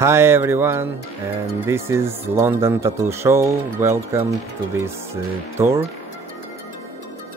Hi everyone, and this is London Tattoo Show. Welcome to this uh, tour.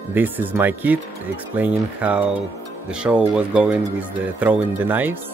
This is my kit explaining how the show was going with the throwing the knives.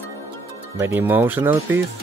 Very emotional piece.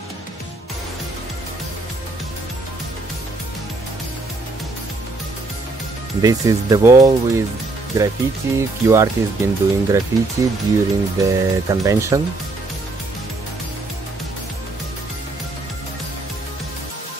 This is the wall with graffiti. Few artists been doing graffiti during the convention.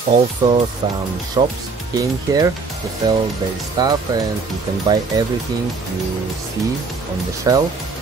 Also some shops came here to sell their stuff and you can buy everything you see on the shelf.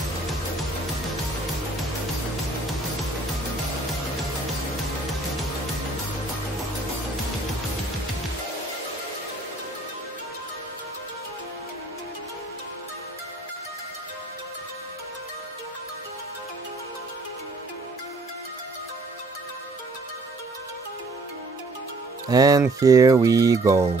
And here we go.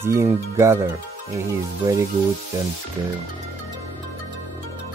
Dean Gather. He is very good and uh,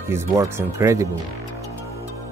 his work's incredible.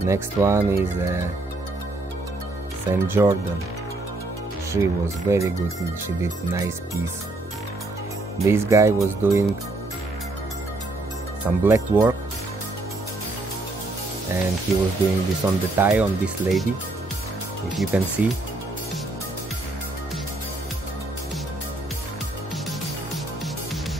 Next one is uh, Sam Jordan. She was very good and she did nice piece. This guy was doing some black work and he was doing this on the tie on this lady if you can see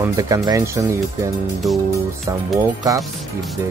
on the convention you can do some wall cups if the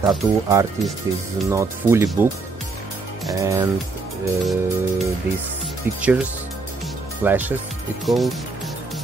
tattoo artist is not fully booked. And uh, these pictures flashes it called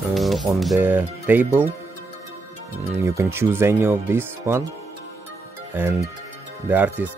uh, on the table. Mm, you can choose any of this one. And the artist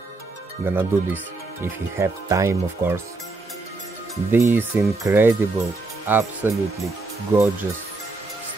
gonna do this if he have time of course. This incredible absolutely gorgeous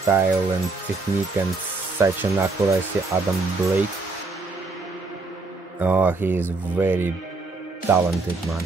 style and technique and such an accuracy Adam Blake. Oh he is very talented man.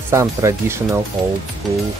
Some traditional old school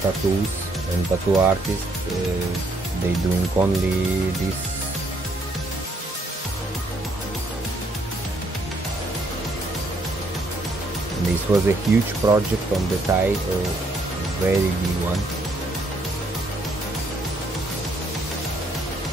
tattoos and tattoo artists uh, they doing only this This was a huge project on the side, a very big one.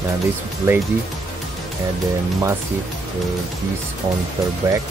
Now this lady had a massive uh, piece on her back.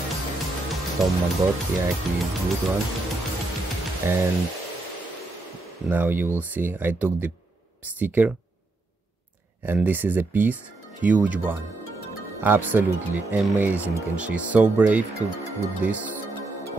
Oh my god, yeah, he is good one. And now you will see, I took the sticker and this is a piece, huge one. Absolutely amazing and she's so brave to put this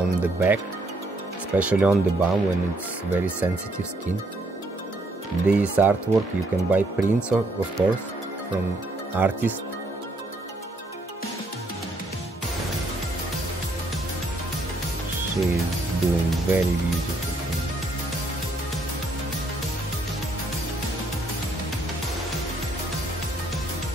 on the back especially on the bum when it's very sensitive skin. This artwork you can buy prints of, of course from artists. She's doing very beautiful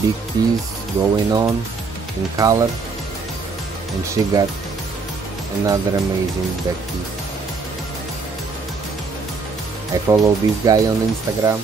big piece going on in color and she got another amazing back piece I follow this guy on Instagram.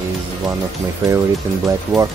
He's one of my favorite in black work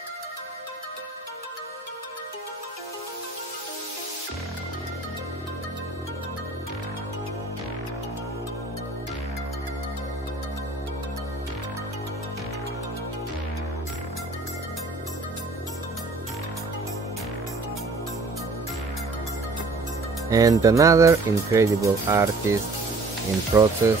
and another incredible artist in process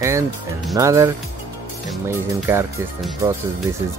and another amazing artist in process. This is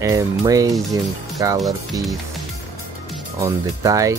amazing color piece on the tie.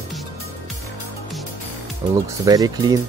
Looks very clean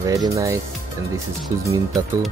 very nice and this is Kuzmin Tattoo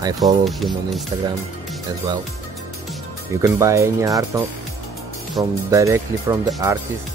I follow him on Instagram as well. You can buy any art from directly from the artist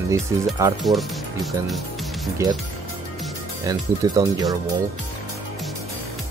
and this is artwork you can get and put it on your wall.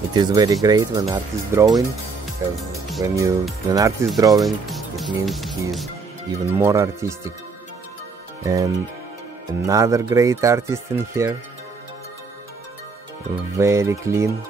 It is very great when art is drawing because when you when art is drawing it means he is even more artistic. And another great artist in here very clean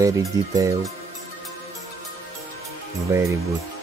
very detailed very good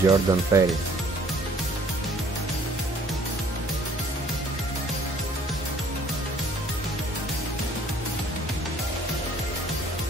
Jordan Ferris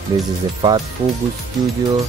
This is a Fat Fugu studio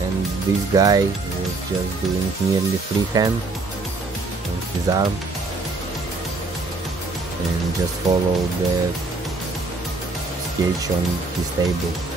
and this guy was just doing nearly freehand on his arm and just follow the sketch on his table.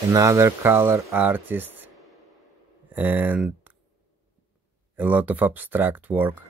Another color artist and a lot of abstract work.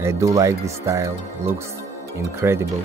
I do like this style, looks incredible.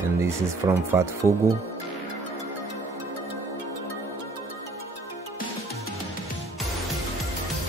And this is from Fat Fugu.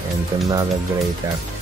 And another great artist.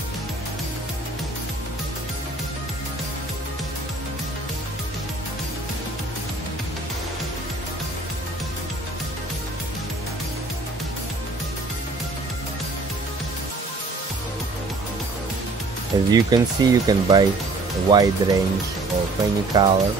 As you can see, you can buy a wide range of any color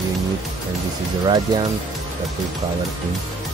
you need and this is a Radiant tattoo color pink.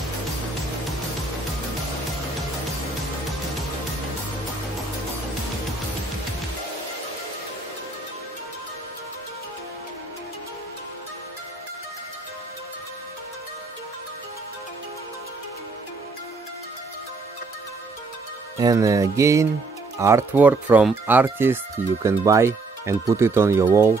And again artwork from artists you can buy and put it on your wall.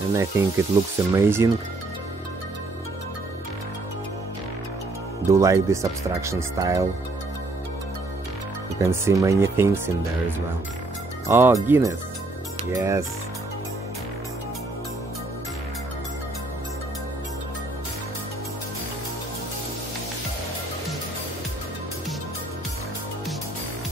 And I think it looks amazing. Do like this abstraction style. You can see many things in there as well. Oh Guinness. Yes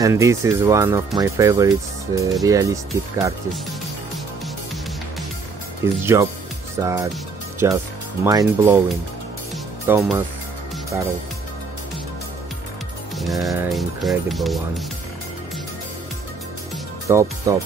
and this is one of my favorites uh, realistic artists his jobs are just mind-blowing. Thomas Carl yeah, incredible one. Top top.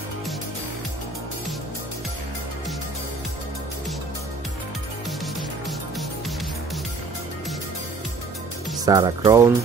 Sarah Crown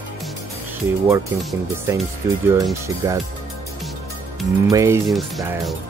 working in the same studio and she got amazing style.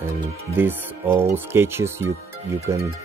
And these all sketches you you can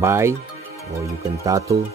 buy or you can tattoo